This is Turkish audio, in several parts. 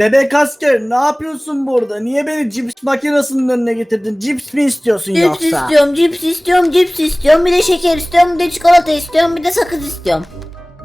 Bebek asker ne yapıyorsun burada? Niye beni cips makinesinin önüne getirdin? Cips mi istiyorsun Cips yoksa? istiyorum, cips istiyorum, cips istiyorum. Bir de şeker istiyorum, bir de çikolata istiyorum, bir de sakız istiyorum.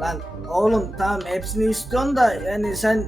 Lan oğlum tamam hepsini istiyorsun da yani sen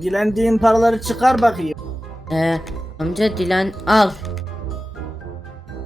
dilendiğin paraları çıkar bakayım. Ee, amca Dilan al.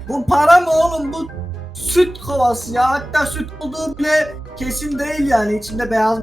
Bu para mı oğlum bu süt kovası ya hatta süt olduğu bile kesin değil yani içinde beyaz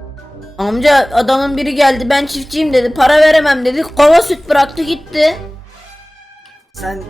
Amca adamın biri geldi ben çiftçiyim dedi para veremem dedi kova süt bıraktı gitti. sen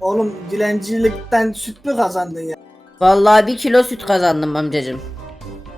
oğlum dilencilikten süt mü kazandın ya? Vallahi bir kilo süt kazandım amcacım.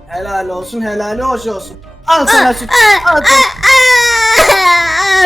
Helal olsun helali hoş olsun. Al sana süt. Al sana.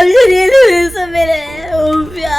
Amca niye dövüyorsun beni? Of ya.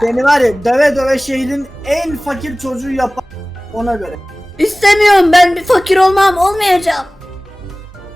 Seni var ya döve döve şehrin en fakir çocuğu yapar ona göre. İstemiyorum ben bir fakir olmam olmayacağım.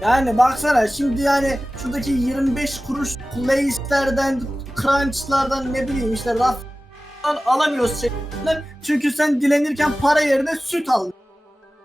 Yani baksana şimdi yani şuradaki 25 kuruş Lay's'lerden, Crunch'lardan ne bileyim işte raftan alamıyoruz şeylerden. Çünkü sen dilenirken para yerine süt al.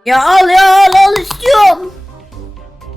Ya al ya al al istiyorum.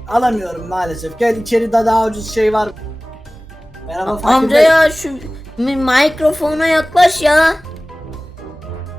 Alamıyorum maalesef. Gel içeride daha ucuz şey var. Merhaba fakir Amca bey. ya şu mi- mikrofona yaklaş ya.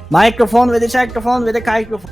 Mikrofon ve de mikrofon ve de mikrofon.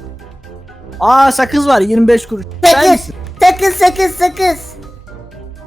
Aa sakız var 25 kuruş. Sen Sakız. misin? Sakız sakız sakız.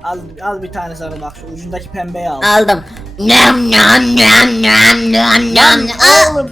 Al, al bir tane sana bak şu ucundaki pembeyi al. Aldım. Nam nam nam nam nam nam. Aa! Oğlum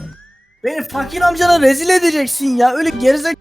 beni fakir amcana rezil edeceksin ya öyle gerizek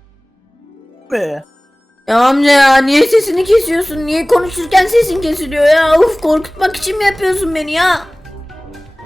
be. Ya amca ya niye sesini kesiyorsun? Niye konuşurken sesin kesiliyor ya? Uf korkutmak için mi yapıyorsun beni ya?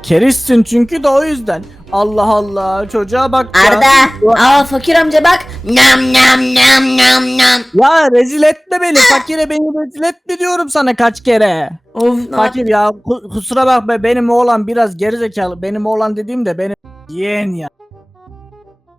Kerissin çünkü de o yüzden. Allah Allah çocuğa bak ya. Arda. Aa fakir amca bak. Nam nam nam nam nam. Ya rezil etme beni fakire beni rezil etme diyorum sana kaç kere. Of Fakir ya ku- kusura bakma benim oğlan biraz gerizekalı. Benim oğlan dediğim de benim yeğen ya.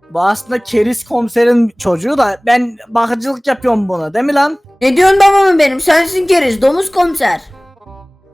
Bu aslında Keris komiserin çocuğu da ben bakıcılık yapıyorum buna değil mi lan? Ne diyorsun babamın benim? Sensin keriz. Domuz komiser.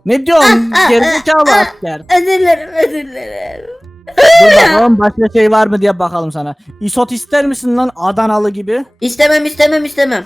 Ne diyorsun Ah, ah, gerizekalı ah, asker? Özür dilerim özür dilerim. Dur bakalım başka şey var mı diye bakalım sana. Isot ister misin lan Adanalı gibi? İstemem istemem istemem.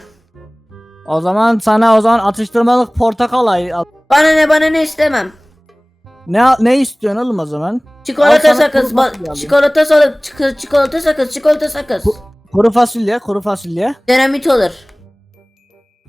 O zaman sana o zaman atıştırmalık portakal ay- al. Bana ne bana ne istemem. Ne ne istiyorsun oğlum o zaman? Al Çikolata sana sakız, kuru ba- fasulye alayım. çikolata sakız, çik- çikolata sakız, çikolata sakız. Kuru fasulye, kuru fasulye. Dinamit olur.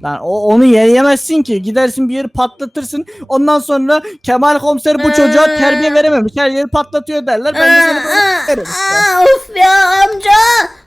Lan o onu yiyemezsin ki. Gidersin bir yeri patlatırsın. Ondan sonra Kemal komiser bu çocuğa Ee. terbiye verememiş. Her yeri patlatıyor derler. Ben de seni Aa, böyle derim işte. aa, of ya amca.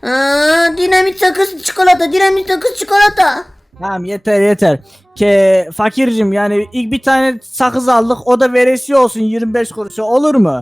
Aa, dinamit sakız çikolata, dinamit sakız çikolata. Tamam yeter yeter. Ke fakircim yani ilk bir tane sakız aldık. O da veresiye olsun 25 kuruşa olur mu?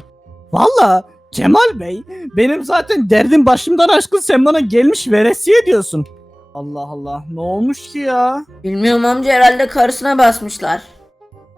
Valla Kemal Bey benim zaten derdim başımdan aşkın sen bana gelmiş veresiye diyorsun. Allah Allah ne olmuş ki ya? Bilmiyorum amca herhalde karısına basmışlar.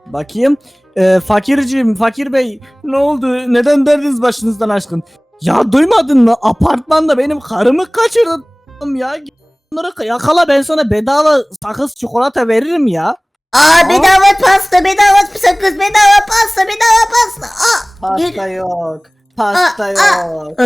Bakayım. Ee, fakirciğim, fakir bey ne oldu? Neden derdiniz başınızdan aşkın? Ya duymadın mı? Apartmanda benim karımı kaçırdın ya. Git Onları yakala ben sana bedava sakız çikolata veririm ya. Aa bedava pasta, bedava sakız, bedava pasta, bedava pasta. Aa, Pasta yok. Pasta Aa, yok.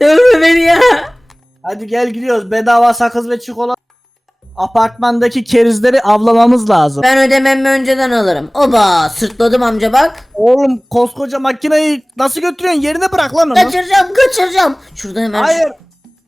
Dövme beni ya. Hadi gel gidiyoruz. Bedava sakız ve çikolata. Apartmandaki kerizleri avlamamız lazım. Ben ödememi önceden alırım. Oba sırtladım amca bak. Oğlum koskoca makineyi nasıl götürüyorsun? Yerine bırak lan onu. Kaçıracağım kaçıracağım. Şurada hemen Hayır.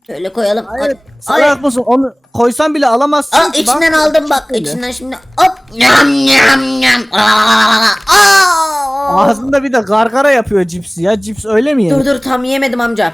şöyle koyalım. Hayır. Hayır. Salak mısın? Onu koysan bile alamazsın. Aa, ki. içinden Bak, aldım bak. şöyle. içinden şimdi hop. Nyam nyam nyam. Aa, aa. Ağzında bir de gargara yapıyor cipsi ya. Cips öyle mi Dur yenir? dur tam yemedim amca.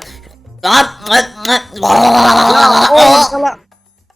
Ya, oğlum salak.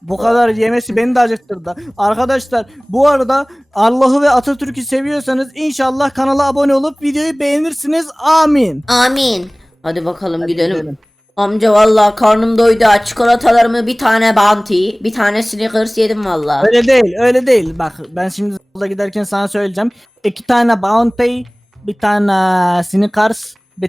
Bu kadar yemesi beni de acıktırdı. Arkadaşlar bu arada Allah'ı ve Atatürk'ü seviyorsanız inşallah kanala abone olup videoyu beğenirsiniz. Amin. Amin. Hadi bakalım Hadi gidelim. gidelim. Amca vallahi karnım doydu. Çikolatalarımı bir tane Bounty, bir tane Snickers yedim vallahi. Öyle değil, öyle değil. Bak ben şimdi yolda giderken sana söyleyeceğim. İki tane Bounty, bir tane Snickers, bir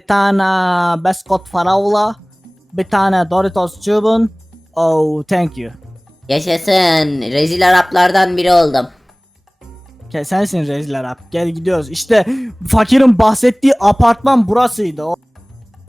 tane Biscuit Faraula, bir tane Doritos Chubun. Oh, thank you. Yaşasın. Rezil Araplardan biri oldum. Ke- Sensin rezil Arap. Gel gidiyoruz. İşte fakirin bahsettiği apartman burasıydı. O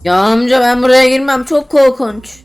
Ya amca ben buraya girmem. Çok korkunç.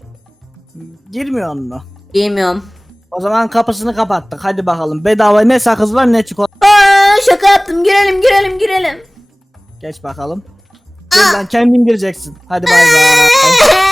girmiyor mu? Giymiyorum. O zaman kapısını kapattık. Hadi bakalım. Bedava ne sakız var ne çikolata. Aa, şaka yaptım. Girelim girelim girelim. Geç bakalım. Dur lan kendin gireceksin. Hadi bay bay.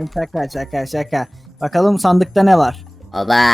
lan şaka şaka şaka. Bakalım sandıkta ne var? Oba.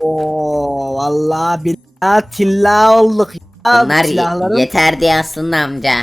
Oo vallahi billahi tilla olduk. Ya, Bunlar silahlarım. yeter diye aslında amca.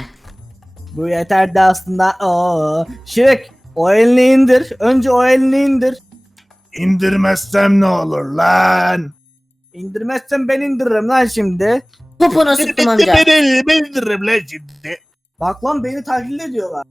Bu yeterdi aslında. Oo. Şirek o elini indir. Önce o elini indir. İndirmezsem ne olur lan? İndirmezsen ben indiririm lan şimdi. Topuna sıktım amca. Beni, beni indiririm lan şimdi. Bak lan beni taklit ediyorlar.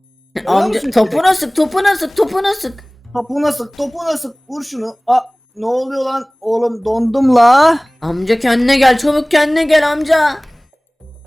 Amca topuna sık topuna sık topuna sık. Topuna sık topuna sık. Vur şunu. Aa, ne oluyor lan? Oğlum dondum la. Amca kendine gel çabuk kendine gel amca.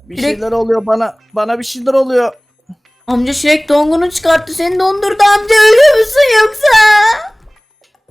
Bir Direkt- şeyler oluyor bana. Bana bir şeyler oluyor. Amca Şirek dongunu çıkarttı seni dondurdu amca ölüyor musun yoksa?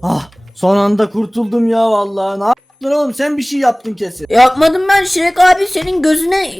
Ah son anda kurtuldum ya vallahi. Ne yaptın oğlum? Sen bir şey yaptın kesin. Yapmadım ben Şirek abi senin gözüne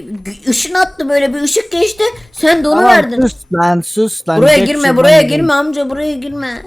ışın attı böyle bir ışık geçti sen donu Tamam, verdin. sus lan sus lan. Buraya Geç girme şuradan buraya gidelim. girme amca buraya girme.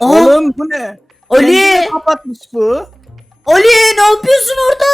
Aa, Oğlum bu ne? Ali! Kendini kapatmış bu. Ali ne yapıyorsun orada?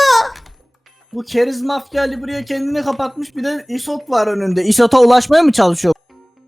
Bu keriz mafya Ali buraya kendini kapatmış bir de isot var önünde. İsot'a ulaşmaya mı çalışıyor?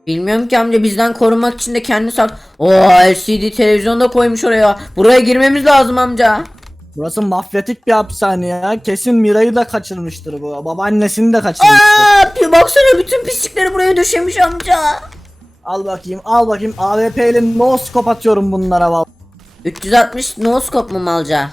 Bilmiyorum ki amca bizden korunmak için de kendi sak. Oo LCD televizyonda koymuş oraya. Buraya girmemiz lazım amca. Burası mafyatik bir hapishane ya. Kesin Mira'yı da kaçırmıştır bu. Babaannesini de kaçırmıştır. Aa, bir baksana bütün pislikleri buraya döşemiş amca. Al bakayım al bakayım AWP ile no scope atıyorum bunlara vallahi. 360 no scope mu malca?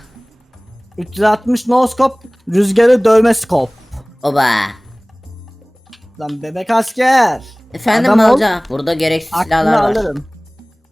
360 no scope rüzgarı dövme scope. Oba. Lan bebek asker. Efendim Adam ol. malca. Burada gereksiz Aklını silahlar var. alırım.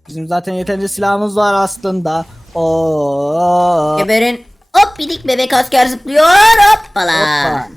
Bizim zaten yeterince silahımız var aslında. Oo. Geberin. Hop bidik bebek asker zıplıyor. Hoppala. Hoppa.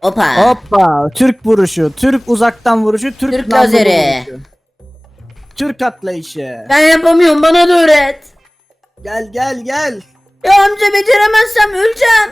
Hoppa. Hoppa. Türk vuruşu. Türk uzaktan vuruşu. Türk, Türk lazeri. vuruşu. Türk atlayışı. Ben yapamıyorum bana da öğret. Gel gel gel. Ya amca beceremezsem öleceğim.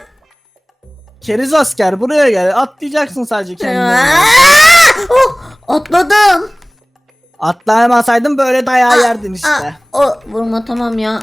Keriz asker buraya gel. Atlayacaksın sadece kendine. Oh, atladım. Atlayamasaydın böyle dayağı yerdin işte. Aa, o vurma tamam ya.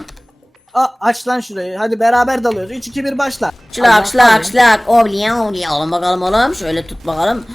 Aa, aç lan şurayı. Hadi beraber dalıyoruz. 3 2 1 başla. Allah, Şlak şlak hadi. şlak. Ovliya ovliya. Alın bakalım oğlum. Şöyle tut bakalım.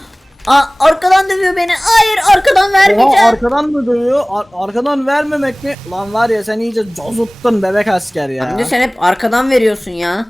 Aa, arkadan dövüyor beni. Hayır arkadan Oha vermeyeceğim. arkadan mı dövüyor? Ar- arkadan vermemek mi? Lan var ya sen iyice cozuttun bebek asker ya. Amca sen hep arkadan veriyorsun ya.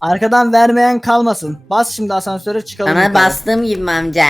Arkadan vermeyen kalmasın. Bas şimdi asansöre çıkalım. Sana yukarı. bastığım gibi mi amca?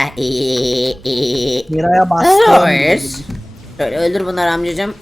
Mira'ya bastım. Evet. Şöyle öldür bunları amcacım.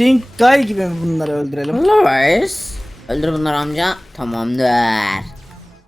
Pink Guy gibi mi bunları öldürelim? Lowers. Öldür bunları amca. Tamamdır.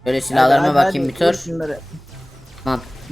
Şöyle silahlarıma Hadi, bakayım hadi, bir tur. şunları.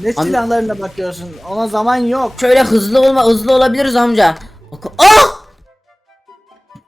Ne Am- silahlarına bakıyorsun? Ona zaman yok. Şöyle hızlı olma hızlı olabiliriz amca. Ah!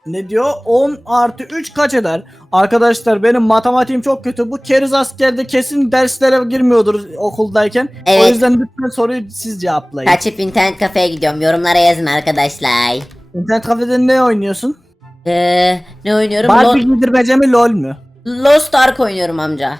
Ne diyor? 10 artı 3 kaç eder? Arkadaşlar benim matematiğim çok kötü. Bu keriz askerde kesin derslere girmiyordur okuldayken. O Evet. yüzden lütfen soruyu siz cevaplayın. Kaçıp internet kafeye gidiyorum. Yorumlara yazın arkadaşlar. İnternet kafede ne oynuyorsun? Ee, ne oynuyorum? Barbie Lo- giydirmece mi LOL mü? Lost Ark oynuyorum amca.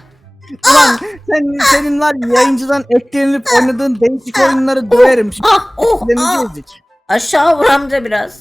Ulan sen, senin var ya, yayıncıdan eklenip oynadığın değişik oyunları döverim. Şimdi Ah oh ah. deneyeceğiz. Aşağı vur amca biraz.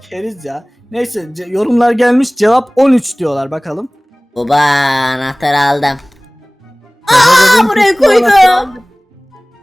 Keriz ya. Neyse ce- yorumlar gelmiş cevap 13 diyorlar bakalım. Baba anahtarı aldım. Aa buraya koydum.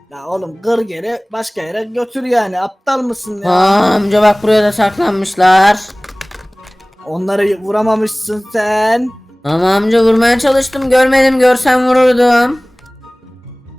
Ya oğlum kır geri başka yere götür yani aptal mısın ya? Aa, amca bak buraya da saklanmışlar. Onları vuramamışsın sen. Ama amca vurmaya çalıştım görmedim görsem vururdum.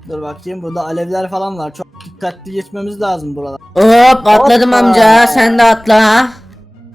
Dur bakayım burada alevler falan var. Çok dikkatli geçmemiz lazım burada. Hop atladım Hoppa. amca sen de atla.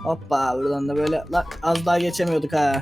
Hoppa buradan da böyle lan az daha geçemiyorduk ha.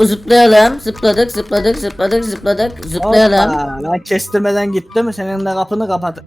O zıplayalım. Zıpladık zıpladık zıpladık zıpladık zıplayalım. Hoppa, ben kestirmeden gittim. Senin de kapını kapat.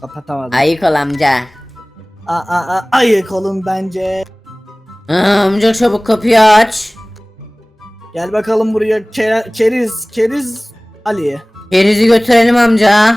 Kapatamadım. Ayık ol amca. Aa, aa, aa, ayık olun bence. Aa, amca çabuk kapıyı aç. Gel bakalım buraya Ke- keriz keriz Ali. Kerizi götürelim amca.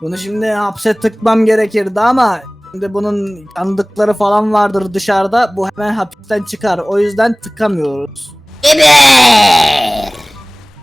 Bunu şimdi hapse tıkmam gerekirdi ama şimdi bunun tanıdıkları falan vardır dışarıda. Bu hemen hapisten çıkar. O yüzden tıkamıyoruz. Geber.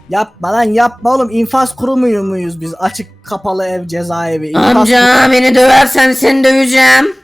Yapma lan yapma oğlum. infaz kurumu muyuz biz? Açık kapalı ev cezaevi. İnfaz Amca beni döversen seni döveceğim.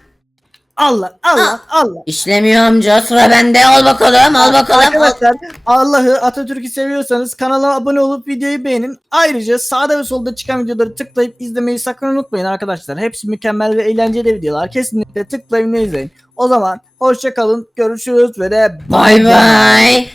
Allah Allah Allah. İşlemiyor amca sıra bende al bakalım al bakalım. al. Arkadaşlar Allah'ı Atatürk'ü seviyorsanız kanala abone olup videoyu beğenin. Ayrıca sağda ve solda çıkan videoları tıklayıp izlemeyi sakın unutmayın arkadaşlar. Hepsi mükemmel ve eğlenceli videolar. Kesinlikle tıklayın ve izleyin. O zaman hoşça kalın. Görüşürüz ve de Bay bay.